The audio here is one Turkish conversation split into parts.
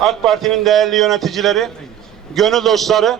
AK Parti'nin değerli yöneticileri, gönül dostları,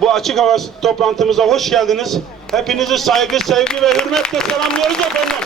bu açık hava toplantımıza hoş geldiniz. Hepinizi saygı, sevgi ve hürmetle selamlıyoruz efendim.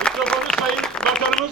Mikrofonu Sayın Bakanımız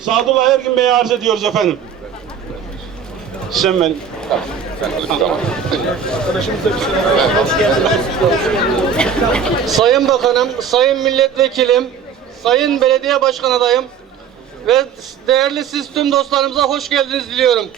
Sadullah Ergin Bey'e arz ediyoruz efendim. Sen ben. Sayın Bakanım, Sayın Milletvekilim, Sayın Belediye Başkan adayım ve değerli siz tüm dostlarımıza hoş geldiniz diliyorum.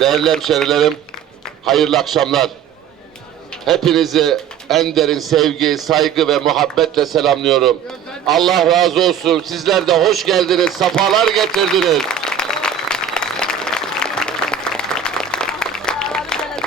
Değerli hemşerilerim, hayırlı akşamlar. Hepinizi en derin sevgi, saygı ve muhabbetle selamlıyorum. Allah razı olsun. Sizler de hoş geldiniz, safalar getirdiniz.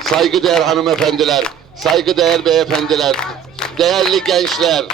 Saygıdeğer hanımefendiler, saygıdeğer beyefendiler, değerli gençler.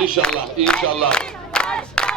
İnşallah, inşallah.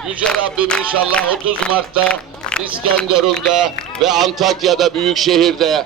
Yüce Rabbim inşallah 30 Mart'ta İskenderun'da ve Antakya'da Büyükşehir'de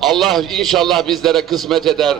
Allah inşallah bizlere kısmet eder.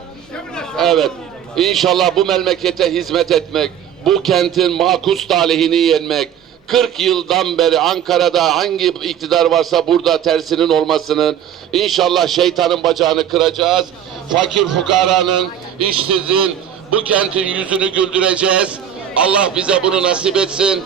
Evet. İnşallah bu memlekete hizmet etmek, bu kentin makus talihini yenmek, 40 yıldan beri Ankara'da hangi iktidar varsa burada tersinin olmasının, inşallah şeytanın bacağını kıracağız. Fakir fukaranın, işsizin, bu kentin yüzünü güldüreceğiz. Allah bize bunu nasip etsin.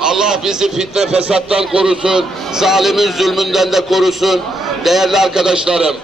Allah bizi fitne fesattan korusun. Zalimin zulmünden de korusun. Değerli arkadaşlarım,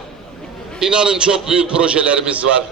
İnanın çok büyük projelerimiz var.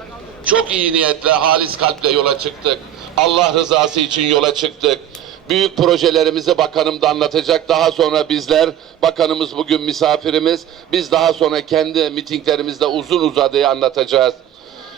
Çok iyi niyetle, halis kalple yola çıktık. Allah rızası için yola çıktık. Büyük projelerimizi bakanım da anlatacak. Daha sonra bizler, bakanımız bugün misafirimiz. Biz daha sonra kendi mitinglerimizde uzun uzadıya anlatacağız.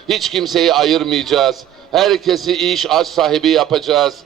Hiç kimseyi ayırmayacağız. Herkesi iş aç sahibi yapacağız.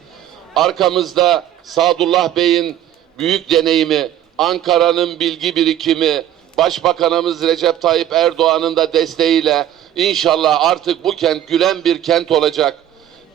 Arkamızda Sadullah Bey'in büyük deneyimi, Ankara'nın bilgi birikimi, Başbakanımız Recep Tayyip Erdoğan'ın da desteğiyle inşallah artık bu kent gülen bir kent olacak.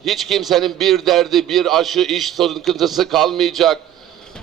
Hiç kimsenin bir derdi, bir aşı, iş sıkıntısı kalmayacak.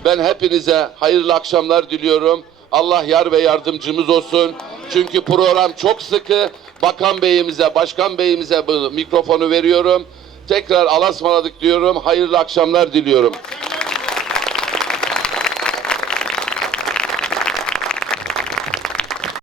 Ben hepinize hayırlı akşamlar diliyorum. Allah yar ve yardımcımız olsun. Çünkü program çok sıkı. Bakan Beyimize, Başkan Beyimize bu mikrofonu veriyorum. Tekrar alasmaladık diyorum. Hayırlı akşamlar diliyorum.